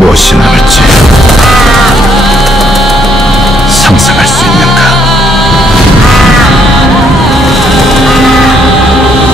무엇이 남을지 상상할 수 있는가?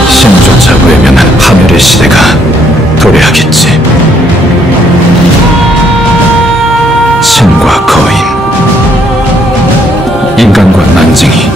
신조차 외면한 파멸의 시대가 도래하겠지. 신과 거인, 인간과 난쟁이.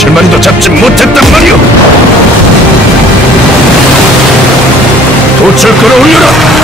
7마리도 잡지 못했단 말이오! 도을 끌어올려라!